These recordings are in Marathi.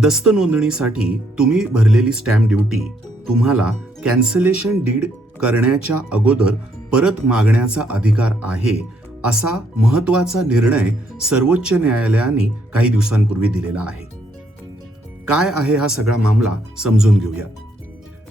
दस्त नोंदणीसाठी तुम्ही भरलेली स्टॅम्प ड्युटी तुम्हाला कॅन्सलेशन डीड करण्याच्या अगोदर परत मागण्याचा अधिकार आहे असा महत्त्वाचा निर्णय सर्वोच्च न्यायालयाने काही दिवसांपूर्वी दिलेला आहे. काय आहे हा सगळा मामला समजून घेऊया.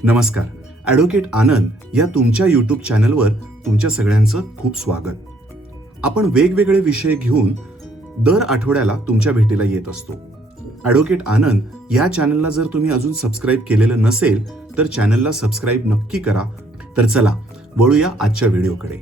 नमस्कार ॲडव्होकेट आनंद या तुमच्या यूट्यूब चॅनलवर तुमच्या सगळ्यांचं खूप स्वागत. आपण वेगवेगळे विषय घेऊन दर आठवड्याला तुमच्या भेटीला येत असतो. ॲडव्होकेट आनंद या चॅनलला जर तुम्ही अजून सबस्क्राईब केलेलं नसेल तर चॅनलला सबस्क्राईब नक्की करा. तर चला वळूया आजच्या व्हिडिओकडे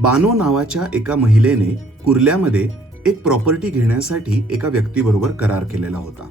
बानो नावाच्या एका महिलेने कुर्ल्यामध्ये एक प्रॉपर्टी घेण्यासाठी एका व्यक्तीबरोबर करार केलेला होता.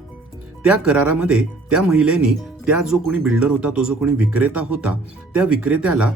त्या करारामध्ये त्या महिलेनी त्या जो कोणी बिल्डर होता तो जो कोणी विक्रेता होता त्या विक्रेत्याला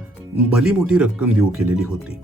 भली मोठी रक्कम देऊ केलेली होती.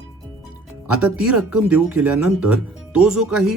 आता ती रक्कम देऊ केल्यानंतर तो जो काही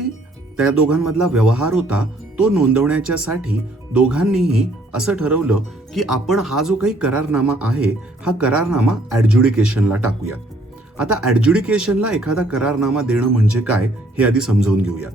त्या दोघांमधला व्यवहार होता तो नोंदवण्याच्यासाठी दोघांनीही असं ठरवलं की आपण हा जो काही करारनामा आहे हा करारनामा ऍडज्युडिकेशनला टाकूयात आता ऍडज्युडिकेशनला एखादा करारनामा देणं म्हणजे काय हे आधी समजावून घेऊया.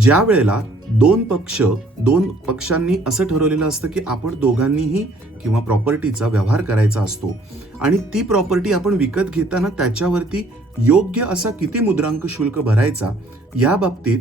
ज्या वेळेला दोन पक्ष दोन पक्षांनी असं ठरवलेलं असतं की आपण दोघांनीही किंवा प्रॉपर्टीचा व्यवहार करायचा असतो आणि ती प्रॉपर्टी आपण विकत घेताना त्याच्यावरती योग्य असा किती मुद्रांक शुल्क भरायचा या बाबतीत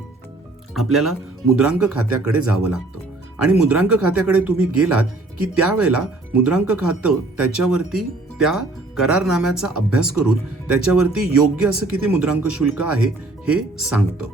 आपल्याला मुद्रांक खात्याकडे जावं लागतं. आणि मुद्रांक खात्याकडे तुम्ही गेलात की त्यावेळेला मुद्रांक खातं त्याच्यावरती त्या करारनाम्याचा अभ्यास करून त्याच्यावरती योग्य असं किती मुद्रांक शुल्क आहे हे सांगतं.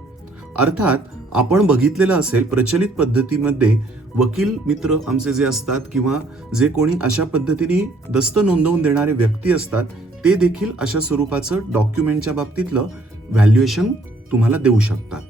अर्थात आपण बघितलेलं असेल प्रचलित पद्धतीमध्ये वकील मित्र आमचे जे असतात किंवा जे कोणी अशा पद्धतीने दस्त नोंदवून देणारे व्यक्ती असतात ते देखील अशा स्वरूपाचं डॉक्युमेंटच्या बाबतीतलं व्हॅल्युएशन तुम्हाला देऊ शकतात.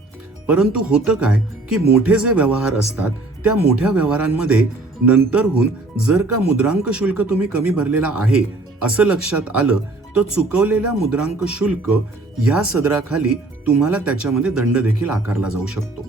परंतु होतं काय की मोठे जे व्यवहार असतात त्या मोठ्या व्यवहारांमध्ये नंतरहून जर का मुद्रांक शुल्क तुम्ही कमी भरलेला आहे असं लक्षात आलं तर चुकवलेल्या मुद्रांक शुल्क या सदराखाली तुम्हाला त्याच्यामध्ये दंड देखील आकारला जाऊ शकतो.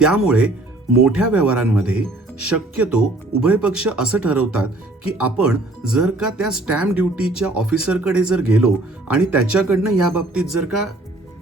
त्यामुळे मोठ्या व्यवहारांमध्ये शक्यतो उभय पक्ष असं ठरवतात की आपण जर का त्या स्टॅम्प ड्युटीच्या ऑफिसरकडे जर गेलो आणि त्याच्याकडनं या बाबतीत जर का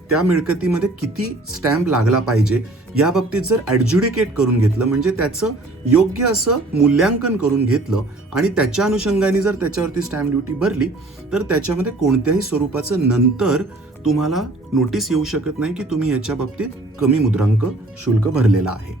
त्या मिळकतीमध्ये किती स्टॅम्प लागला पाहिजे या बाबतीत जर ॲडज्युडिकेट करून घेतलं म्हणजे त्याचं योग्य असं मूल्यांकन करून घेतलं आणि त्याच्या अनुषंगाने जर त्याच्यावरती स्टॅम्प ड्युटी भरली तर त्याच्यामध्ये कोणत्याही स्वरूपाचं नंतर तुम्हाला नोटीस येऊ शकत नाही की तुम्ही याच्या बाबतीत कमी मुद्रांक शुल्क भरलेला आहे.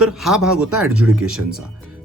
तर हा भाग होता ॲडज्युडिकेशनचा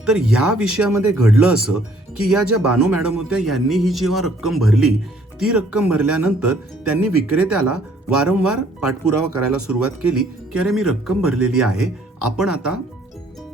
तर या विषयामध्ये घडलं असं की या ज्या बानो मॅडम होत्या यांनी ही जेव्हा रक्कम भरली ती रक्कम भरल्यानंतर त्यांनी विक्रेत्याला वारंवार पाठपुरावा करायला सुरुवात केली की अरे मी रक्कम भरलेली आहे आपण आता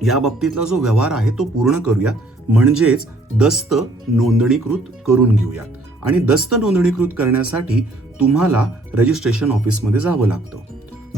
या बाबतीतला जो व्यवहार आहे तो पूर्ण करूया म्हणजेच दस्त नोंदणीकृत करून घेऊयात. आणि दस्त नोंदणीकृत करण्यासाठी तुम्हाला रजिस्ट्रेशन ऑफिसमध्ये जावं लागतं.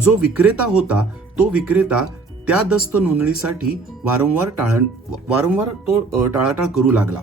जो विक्रेता होता तो विक्रेता त्या दस्त नोंदणीसाठी वारंवार टाळ वारंवार तो टाळाटाळ करू लागला.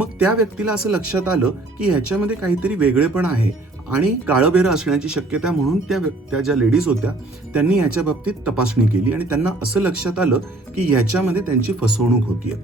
मग त्या व्यक्तीला असं लक्षात आलं की ह्याच्यामध्ये काहीतरी वेगळेपण आहे आणि काळबेरं असण्याची शक्यता म्हणून त्या त्या ज्या लेडीज होत्या त्यांनी याच्या बाबतीत तपासणी केली आणि त्यांना असं लक्षात आलं की ह्याच्यामध्ये त्यांची फसवणूक होतीये.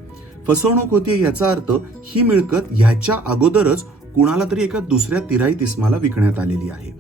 फसवणूक होतीये याचा अर्थ ही मिळकत ह्याच्या अगोदरच कुणाला तरी एका दुसऱ्या तिराई तिस्माला विकण्यात आलेली आहे.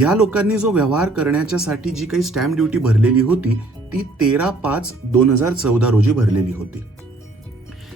या लोकांनी जो व्यवहार करण्याच्यासाठी जी काही स्टॅम्प ड्युटी भरलेली होती ती तेरा पाच दोन हजार चौदा रोजी भरलेली होती.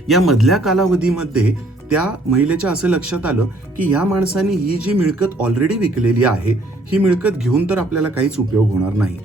या मधल्या कालावधीमध्ये त्या महिलेच्या असं लक्षात आलं की या माणसाने ही जी मिळकत ऑलरेडी विकलेली आहे ही मिळकत घेऊन तर आपल्याला काहीच उपयोग होणार नाही.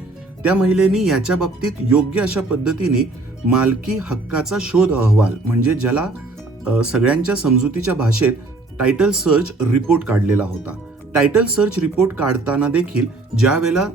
त्या महिलेनी याच्या बाबतीत योग्य अशा पद्धतीने मालकी हक्काचा शोध अहवाल म्हणजे ज्याला सगळ्यांच्या समजुतीच्या भाषेत टायटल सर्च रिपोर्ट काढलेला होता. टायटल सर्च रिपोर्ट काढताना देखील ज्या वेळेला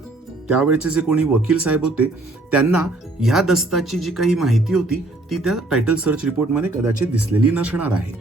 त्यावेळेचे जे कोणी वकील साहेब होते त्यांना ह्या दस्ताची जी काही माहिती होती ती त्या टायटल सर्च रिपोर्टमध्ये कदाचित दिसलेली नसणार आहे.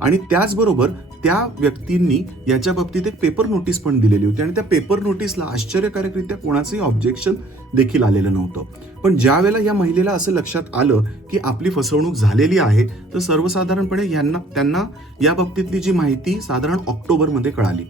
आणि त्याचबरोबर त्या व्यक्तींनी याच्या बाबतीत एक पेपर नोटीस पण दिलेली होती. आणि त्या पेपर नोटीसला आश्चर्यकारकरित्या कोणाचंही ऑब्जेक्शन देखील आलेलं नव्हतं. पण ज्यावेळेला या महिलेला असं लक्षात आलं की आपली फसवणूक झालेली आहे तर सर्वसाधारणपणे यांना त्यांना या बाबतीतली जी माहिती साधारण ऑक्टोबरमध्ये कळाली.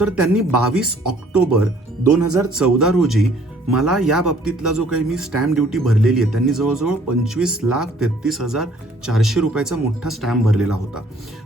तर त्यांनी बावीस ऑक्टोबर दोन हजार चौदा रोजी मला या बाबतीतला जो काही मी स्टॅम्प ड्युटी भरलेली आहे त्यांनी जवळजवळ पंचवीस लाख तेहतीस हजार चारशे रुपयाचा मोठा स्टॅम्प भरलेला होता.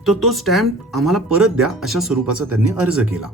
तर तो स्टॅम्प आम्हाला परत द्या अशा स्वरूपाचा त्यांनी अर्ज केला.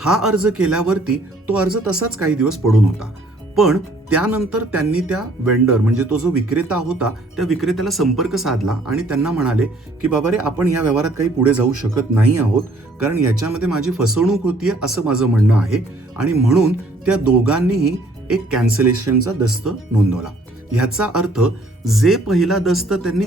हा अर्ज केल्यावरती तो अर्ज तसाच काही दिवस पडून होता. पण त्यानंतर त्यांनी त्या वेंडर म्हणजे तो जो विक्रेता होता त्या विक्रेत्याला संपर्क साधला आणि त्यांना म्हणाले की बाबा रे आपण या व्यवहारात काही पुढे जाऊ शकत नाही आहोत कारण याच्यामध्ये माझी फसवणूक होतीये असं माझं म्हणणं आहे आणि म्हणून त्या दोघांनीही एक कॅन्सलेशनचा दस्त नोंदवला. ह्याचा अर्थ जे पहिला दस्त त्यांनी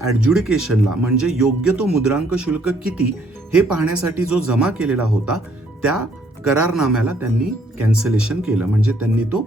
ॲडज्युडिकेशनला म्हणजे योग्य तो मुद्रांक शुल्क किती हे पाहण्यासाठी जो जमा केलेला होता त्या करारनाम्याला त्यांनी कॅन्सलेशन केलं. म्हणजे त्यांनी तो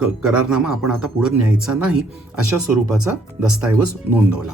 क- करारनामा आपण आता पुढे न्यायचा नाही अशा स्वरूपाचा दस्तऐवज नोंदवला.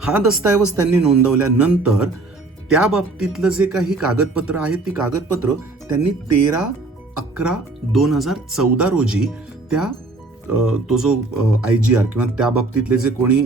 हा दस्तऐवज त्यांनी नोंदवल्यानंतर त्या बाबतीतलं जे काही कागदपत्र आहेत ती कागदपत्र त्यांनी तेरा अकरा दोन हजार चौदा रोजी त्या तो जो आय जी आर किंवा त्या बाबतीतले जे कोणी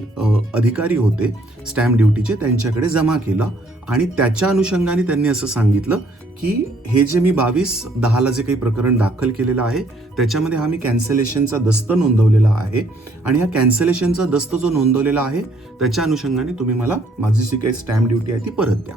अधिकारी होते स्टॅम्प ड्युटीचे त्यांच्याकडे जमा केला आणि त्याच्या अनुषंगाने त्यांनी असं सांगितलं की हे जे मी बावीस दहाला जे काही प्रकरण दाखल केलेलं आहे त्याच्यामध्ये हा मी कॅन्सलेशनचा दस्त नोंदवलेला आहे आणि ह्या कॅन्सलेशनचा दस्त जो नोंदवलेला आहे त्याच्या अनुषंगाने तुम्ही मला माझी जी काही स्टॅम्प ड्युटी आहे ती परत द्या.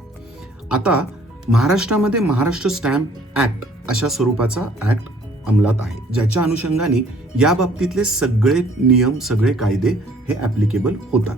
आता महाराष्ट्रामध्ये महाराष्ट्र स्टॅम्प ऍक्ट अशा स्वरूपाचा ऍक्ट अंमलात आहे ज्याच्या अनुषंगाने या बाबतीतले सगळे नियम सगळे कायदे हे ऍप्लिकेबल होतात.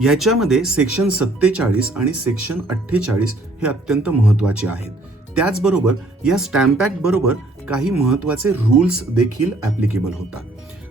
याच्यामध्ये सेक्शन सत्तेचाळीस आणि सेक्शन अठ्ठेचाळीस हे अत्यंत महत्त्वाचे आहेत. त्याचबरोबर या स्टॅम्प ऍक्ट बरोबर काही महत्त्वाचे रूल्स देखील ऍप्लिकेबल होतात.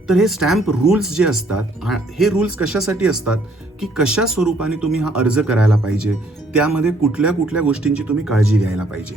तर हे स्टॅम्प रूल्स जे असतात हे रूल्स कशासाठी असतात की कशा स्वरूपाने तुम्ही हा अर्ज करायला पाहिजे त्यामध्ये कुठल्या कुठल्या गोष्टींची तुम्ही काळजी घ्यायला पाहिजे.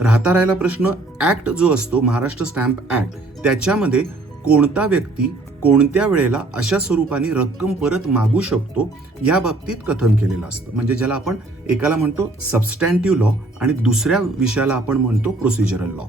राहता राहिला प्रश्न ऍक्ट जो असतो महाराष्ट्र स्टॅम्प ऍक्ट त्याच्यामध्ये कोणता व्यक्ती कोणत्या वेळेला अशा स्वरूपाने रक्कम परत मागू शकतो या बाबतीत कथन केलेलं असतं. म्हणजे ज्याला आपण एकाला म्हणतो सबस्टँटिव्ह लॉ आणि दुसऱ्या विषयाला आपण म्हणतो प्रोसिजरल लॉ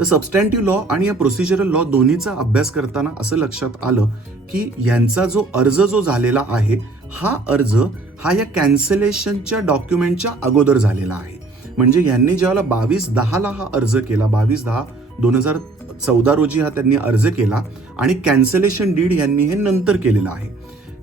तर सबस्टँटिव्ह लॉ आणि या प्रोसिजरल लॉ दोन्हीचा अभ्यास करताना असं लक्षात आलं की यांचा जो अर्ज जो झालेला आहे हा अर्ज हा या कॅन्सलेशनच्या डॉक्युमेंटच्या अगोदर झालेला आहे. म्हणजे यांनी ज्यावेळेला बावीस दहाला हा अर्ज केला बावीस दहा दोन हजार चौदा रोजी हा त्यांनी अर्ज केला आणि कॅन्सलेशन डीड यांनी हे नंतर केलेलं आहे.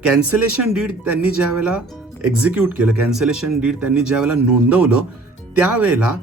कॅन्सलेशन डीड त्यांनी ज्यावेळेला एक्झिक्यूट केलं कॅन्सलेशन डीड त्यांनी ज्यावेळेला नोंदवलं त्यावेळेला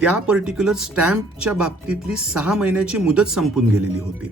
त्या पर्टिक्युलर स्टॅम्पच्या बाबतीतली सहा महिन्याची मुदत संपून गेलेली होती.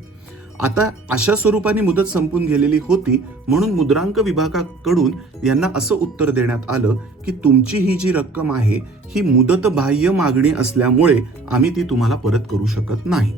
आता अशा स्वरूपाने मुदत संपून गेलेली होती म्हणून मुद्रांक विभागाकडून यांना असं उत्तर देण्यात आलं की तुमची ही जी रक्कम आहे ही मुदतबाह्य मागणी असल्यामुळे आम्ही ती तुम्हाला परत करू शकत नाही.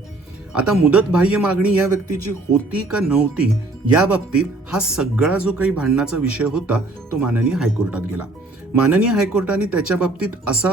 आता मुदतबाह्य मागणी या व्यक्तीची होती का नव्हती या बाबतीत हा सगळा जो काही भांडणाचा विषय होता तो माननीय हायकोर्टात गेला. माननीय हायकोर्टाने त्याच्या बाबतीत असा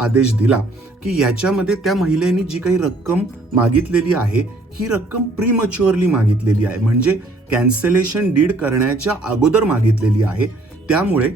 आदेश दिला की याच्यामध्ये त्या महिलेने जी काही रक्कम मागितलेली आहे ही रक्कम प्रीमच्युअरली मागितलेली आहे. म्हणजे कॅन्सलेशन डीड करण्याच्या अगोदर मागितलेली आहे. त्यामुळे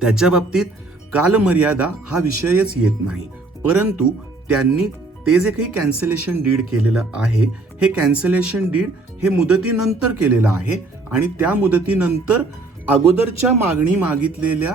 त्याच्या बाबतीत कालमर्यादा हा विषयच येत नाही. परंतु त्यांनी ते जे काही कॅन्सलेशन डीड केलेलं आहे हे कॅन्सलेशन डीड हे मुदतीनंतर केलेलं आहे आणि त्या मुदतीनंतर अगोदरच्या मागणी मागितलेल्या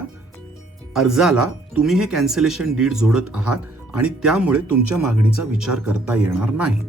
अर्जाला तुम्ही हे कॅन्सलेशन डीड जोडत आहात आणि त्यामुळे तुमच्या मागणीचा विचार करता येणार नाही.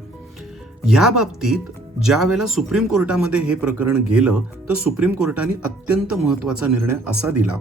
या बाबतीत ज्या वेळेला सुप्रीम कोर्टामध्ये हे प्रकरण गेलं तर सुप्रीम कोर्टाने अत्यंत महत्त्वाचा निर्णय असा दिला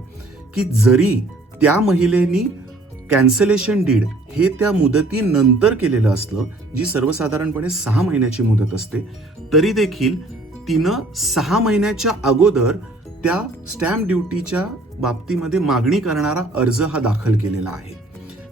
की जरी त्या महिलेनी कॅन्सलेशन डीड हे त्या मुदतीनंतर केलेलं असलं जी सर्वसाधारणपणे सहा महिन्याची मुदत असते तरी देखील तिनं सहा महिन्याच्या अगोदर त्या स्टॅम्प ड्युटीच्या बाबतीमध्ये मागणी करणारा अर्ज हा दाखल केलेला आहे.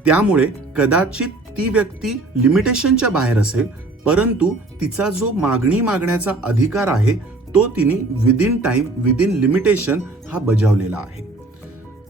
त्यामुळे कदाचित ती व्यक्ती लिमिटेशनच्या बाहेर असेल परंतु तिचा जो मागणी मागण्याचा अधिकार आहे तो तिने विदिन टाइम विदिन लिमिटेशन हा बजावलेला आहे.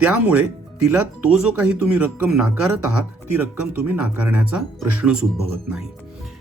त्यामुळे तिला तो जो काही तुम्ही रक्कम नाकारत आहात ती रक्कम तुम्ही नाकारण्याचा प्रश्नच उद्भवत नाही.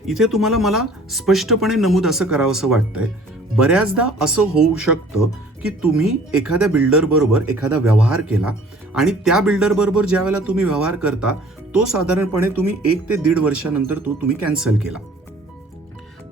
इथे तुम्हाला मला स्पष्टपणे नमूद असं करावं असं वाटतंय. बऱ्याचदा असं होऊ शकतं की तुम्ही एखाद्या बिल्डर बरोबर एखादा व्यवहार केला आणि त्या बिल्डर बरोबर ज्या वेळेला तुम्ही व्यवहार करता तो साधारणपणे तुम्ही एक ते दीड वर्षानंतर तो तुम्ही कॅन्सल केला.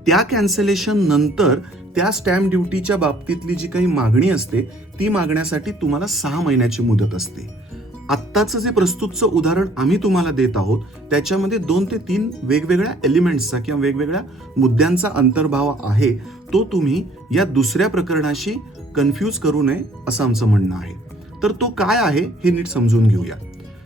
त्या कॅन्सलेशन नंतर त्या स्टॅम्प ड्युटीच्या बाबतीतली जी काही मागणी असते ती मागण्यासाठी तुम्हाला सहा महिन्याची मुदत असते. आत्ताचं जे प्रस्तुतचं उदाहरण आम्ही तुम्हाला देत आहोत त्याच्यामध्ये दोन ते तीन वेगवेगळ्या एलिमेंट्सचा किंवा वेगवेगळ्या मुद्द्यांचा अंतर्भाव आहे तो तुम्ही या दुसऱ्या प्रकरणाशी कन्फ्यूज करू नये असं आमचं म्हणणं आहे. तर तो काय आहे हे नीट समजून घेऊया.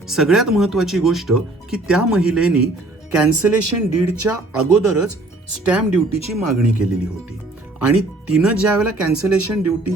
सगळ्यात महत्वाची गोष्ट की त्या महिलेनी कॅन्सलेशन डीडच्या अगोदरच स्टॅम्प ड्युटीची मागणी केलेली होती. आणि तिनं ज्या वेळेला कॅन्सलेशन ड्युटी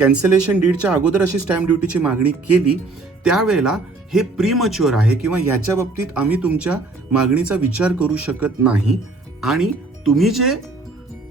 कॅन्सलेशन डीडच्या अगोदर अशी स्टॅम्प ड्युटीची मागणी केली त्यावेळेला हे प्रीमच्युअर आहे किंवा याच्या बाबतीत आम्ही तुमच्या मागणीचा विचार करू शकत नाही. आणि तुम्ही जे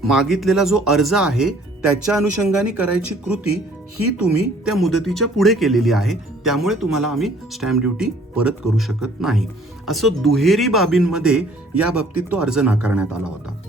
मागितलेला जो अर्ज आहे त्याच्या अनुषंगाने करायची कृती ही तुम्ही त्या मुदतीच्या पुढे केलेली आहे. त्यामुळे तुम्हाला आम्ही स्टॅम्प ड्युटी परत करू शकत नाही. असं दुहेरी बाबींमध्ये या बाबतीत तो अर्ज नाकारण्यात आला होता.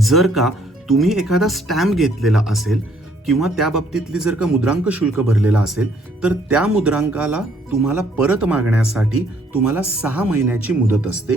जर का तुम्ही एखादा स्टॅम्प घेतलेला असेल किंवा त्या बाबतीतली जर का मुद्रांक शुल्क भरलेला असेल तर त्या मुद्रांकाला तुम्हाला परत मागण्यासाठी तुम्हाला सहा महिन्याची मुदत असते.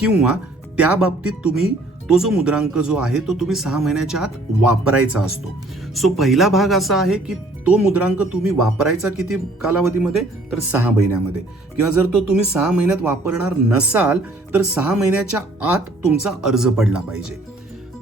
किंवा त्या बाबतीत तुम्ही तो जो मुद्रांक जो आहे तो तुम्ही सहा महिन्याच्या आत वापरायचा असतो. सो पहिला भाग असा आहे की तो मुद्रांक तुम्ही वापरायचा किती कालावधीमध्ये? तर सहा महिन्यामध्ये. किंवा जर तो तुम्ही सहा महिन्यात वापरणार नसाल तर सहा महिन्याच्या आत तुमचा अर्ज पडला पाहिजे.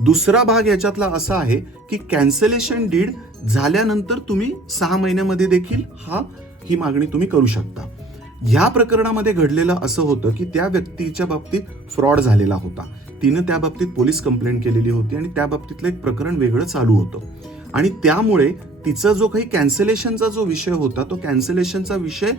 दुसरा भाग याच्यातला असा आहे की कॅन्सलेशन डीड झाल्यानंतर तुम्ही सहा महिन्यामध्ये देखील हा ही मागणी तुम्ही करू शकता. ह्या प्रकरणामध्ये घडलेलं असं होतं की त्या व्यक्तीच्या बाबतीत फ्रॉड झालेला होता. तिनं त्या बाबतीत पोलीस कंप्लेंट केलेली होती आणि त्या बाबतीतलं एक प्रकरण वेगळं चालू होतं. आणि त्यामुळे तिचा जो काही कॅन्सलेशनचा जो विषय होता तो कॅन्सलेशनचा विषय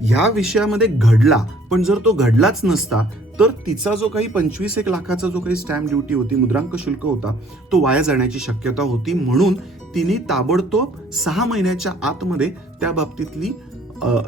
ह्या विषयामध्ये घडला पण जर तो घडलाच नसता तर तिचा जो काही पंचवीस एक लाखाचा जो काही स्टॅम्प ड्युटी होती मुद्रांक शुल्क होता तो वाया जाण्याची शक्यता होती. म्हणून तिने ताबडतोब सहा महिन्याच्या आतमध्ये त्या बाबतीतली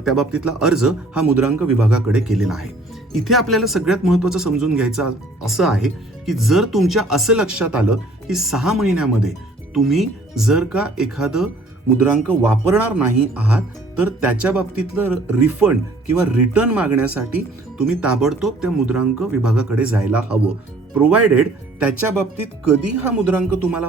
त्या बाबतीतला अर्ज हा मुद्रांक विभागाकडे केलेला आहे. इथे आपल्याला सगळ्यात महत्वाचं समजून घ्यायचं असं आहे की जर तुमच्या असं लक्षात आलं की सहा महिन्यामध्ये तुम्ही जर का एखादं मुद्रांक वापरणार नाही आहात तर त्याच्या बाबतीतलं रिफंड किंवा रिटर्न मागण्यासाठी तुम्ही ताबडतोब त्या मुद्रांक विभागाकडे जायला हवं. प्रोव्हायडेड त्याच्या बाबतीत कधी हा मुद्रांक तुम्हाला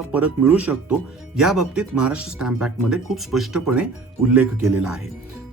परत मिळू शकतो या बाबतीत महाराष्ट्र स्टॅम्प ॲक्टमध्ये खूप स्पष्टपणे उल्लेख केलेला आहे.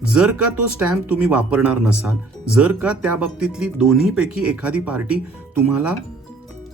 जर का तो स्टॅम्प तुम्ही वापरणार नसाल जर का त्या बाबतीतली दोन्हीपैकी एखादी पार्टी तुम्हाला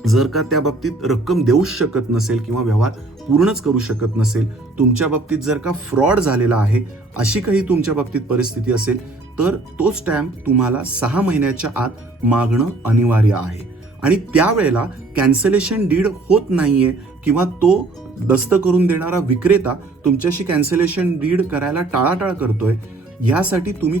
जर का त्या बाबतीत रक्कम देऊच शकत नसेल किंवा व्यवहार पूर्णच करू शकत नसेल तुमच्या बाबतीत जर का फ्रॉड झालेला आहे अशी काही तुमच्या बाबतीत परिस्थिती असेल तर तो स्टॅम्प तुम्हाला सहा महिन्याच्या आत मागणं अनिवार्य आहे. आणि त्यावेळेला कॅन्सलेशन डीड होत नाहीये किंवा तो दस्त करून देणारा विक्रेता तुमच्याशी कॅन्सलेशन डीड करायला टाळाटाळ करतोय यासाठी तुम्ही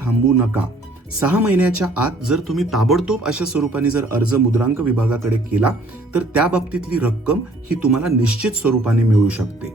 थांबू नका. सहा महिन्याच्या आत जर तुम्ही ताबडतोब अशा स्वरूपाने जर अर्ज मुद्रांक विभागाकडे केला तर त्या बाबतीतली रक्कम ही तुम्हाला निश्चित स्वरूपाने मिळू शकते.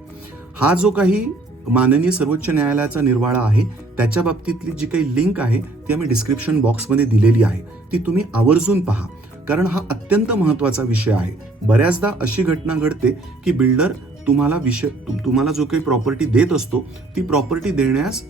हा जो काही माननीय सर्वोच्च न्यायालयाचा निर्वाळा आहे त्याच्या बाबतीतली जी काही लिंक आहे ती आम्ही डिस्क्रिप्शन बॉक्समध्ये दिलेली आहे. ती तुम्ही आवर्जून पहा. कारण हा अत्यंत महत्त्वाचा विषय आहे. बऱ्याचदा अशी घटना घडते की बिल्डर तुम्हाला विषय तुम्हाला जो काही प्रॉपर्टी देत असतो ती प्रॉपर्टी देण्यास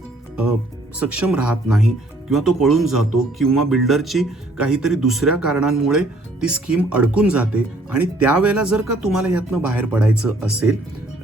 सक्षम राहत नाही. किंवा तो पळून जातो किंवा बिल्डरची काहीतरी दुसऱ्या कारणांमुळे ती स्कीम अडकून जाते आणि त्यावेळेला जर का तुम्हाला यातनं बाहेर पडायचं असेल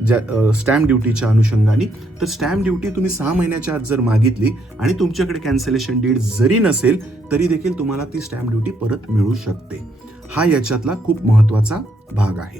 ज्या स्टॅम्प ड्युटीच्या अनुषंगाने तर स्टॅम्प ड्युटी तुम्ही सहा महिन्याच्या आत जर मागितली आणि तुमच्याकडे कॅन्सलेशन डेट जरी नसेल तरी देखील तुम्हाला ती स्टॅम्प ड्युटी परत मिळू शकते. हा याच्यातला खूप महत्त्वाचा भाग आहे.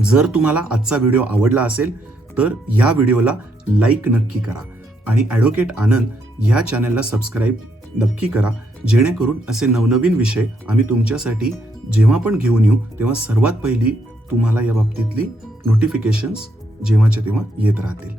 जर तुम्हाला आजचा व्हिडिओ आवडला असेल तर या व्हिडिओला लाईक नक्की करा. आणि ॲडव्होकेट आनंद ह्या चॅनलला सबस्क्राईब नक्की करा जेणेकरून असे नवनवीन विषय आम्ही तुमच्यासाठी जेव्हा पण घेऊन येऊ तेव्हा सर्वात पहिली तुम्हाला या बाबतीतली नोटिफिकेशन्स जेव्हाच्या तेव्हा येत राहतील.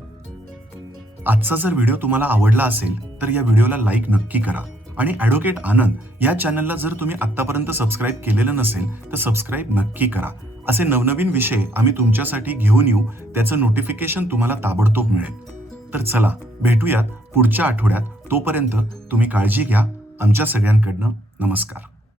आजचा जर व्हिडिओ तुम्हाला आवडला असेल तर या व्हिडिओला लाईक नक्की करा. आणि ॲडव्होकेट आनंद या चॅनलला जर तुम्ही आत्तापर्यंत सबस्क्राईब केलेलं नसेल तर सबस्क्राईब नक्की करा. असे नवनवीन विषय आम्ही तुमच्यासाठी घेऊन येऊ त्याचं नोटिफिकेशन तुम्हाला ताबडतोब मिळेल. तर चला भेटूयात पुढच्या आठवड्यात. तोपर्यंत तुम्ही काळजी घ्या. आमच्या सगळ्यांकडनं नमस्कार.